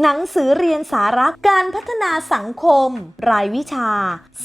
หนังสือเรียนสาระการพัฒนาสังคม รายวิชา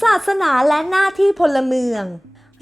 ศาสนาและหน้าที่พลเมือง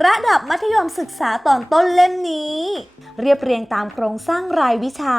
ระดับมัธยมศึกษาตอนต้นเล่มนี้ เรียบเรียงตามโครงสร้างรายวิชา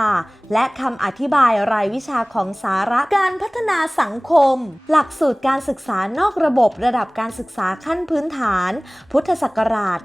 และคำอธิบายรายวิชาของสาระการพัฒนาสังคม หลักสูตรการศึกษานอกระบบระดับการศึกษาขั้นพื้นฐาน พุทธศักราช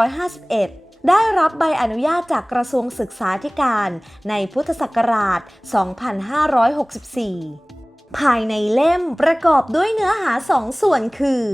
2551 ได้รับใบอนุญาตจากกระทรวงศึกษาธิการในพุทธศักราช 2564 ภายในเล่มประกอบด้วยเนื้อหาสองส่วนคือ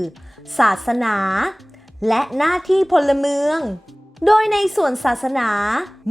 ศาสนา และหน้าที่พลเมือง โดยในส่วนศาสนา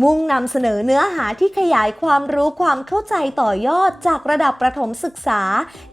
มุ่งนำเสนอเนื้อหาที่ขยายความรู้ความเข้าใจต่อยอดจากระดับประถมศึกษา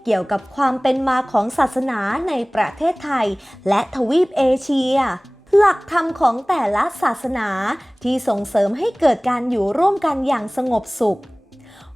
เกี่ยวกับความเป็นมาของศาสนาในประเทศไทย และทวีปเอเชีย หลักธรรมของแต่ละศาสนาที่ส่งเสริมให้เกิดการอยู่ร่วมกันอย่างสงบสุข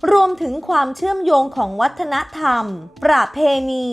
รวมถึงความเชื่อมโยงของวัฒนธรรม ประเพณี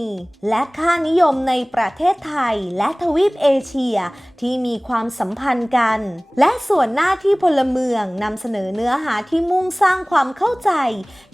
และค่านิยมในประเทศไทยและทวีปเอเชียที่มีความสัมพันธ์กัน และส่วนหน้าที่พลเมืองนำเสนอเนื้อหาที่มุ่งสร้างความเข้าใจ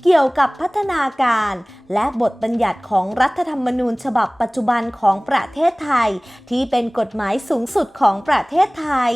เกี่ยวกับพัฒนาการ และบทบัญญัติของรัฐธรรมนูญฉบับปัจจุบันของประเทศไทย ที่เป็นกฎหมายสูงสุดของประเทศไทย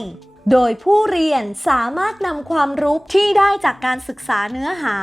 โดยผู้เรียนสามารถนำความรู้ที่ได้จากการศึกษาเนื้อหา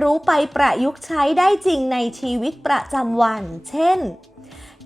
รู้ไปประยุกต์ใช้ได้จริงในชีวิตประจำวัน เช่น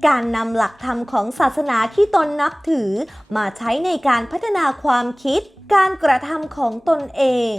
การนำหลักธรรมของศาสนาที่ตนนับถือ มาใช้ในการพัฒนาความคิด การกระทำของตนเอง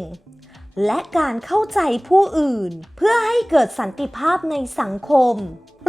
และการเข้าใจผู้อื่น เพื่อให้เกิดสันติภาพในสังคม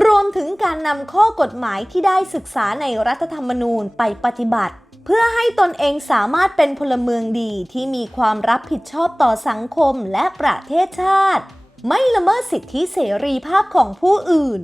รวมถึงการนำข้อกฎหมายที่ได้ศึกษาในรัฐธรรมนูญไปปฏิบัติ เพื่อให้ตนเองสามารถเป็นพลเมืองดีที่มีความรับผิดชอบต่อสังคมและประเทศชาติ ไม่ละเมิดสิทธิเสรีภาพของผู้อื่น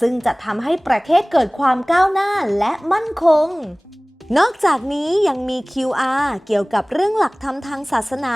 ซึ่งจะทำให้ประเทศเกิดความก้าวหน้าและมั่นคง นอกจากนี้ยังมี QR เกี่ยวกับเรื่องหลักธรรมทางศาสนา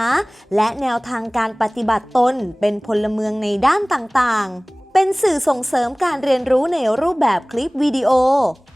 และแนวทางการปฏิบัติตนเป็นพลเมืองในด้านต่างๆ เป็นสื่อส่งเสริมการเรียนรู้ในรูปแบบคลิปวิดีโอ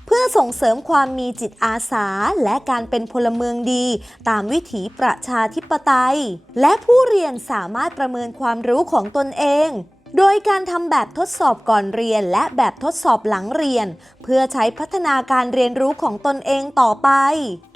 เพื่อส่งเสริมความมีจิตอาสาและการเป็นพลเมืองดี ตามวิถีประชาธิปไตย และผู้เรียนสามารถประเมินความรู้ของตนเองโดยการทำแบบทดสอบก่อนเรียนและแบบทดสอบหลังเรียน เพื่อใช้พัฒนาการเรียนรู้ของตนเองต่อไป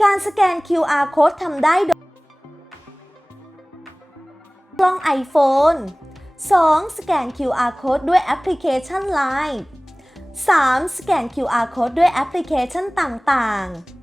การสแกน QR code ทำได้โดยกล้อง iPhone 2. สแกน QR code ด้วยแอปพลิเคชัน Line 3. สแกน QR code ด้วยแอปพลิเคชันต่างๆ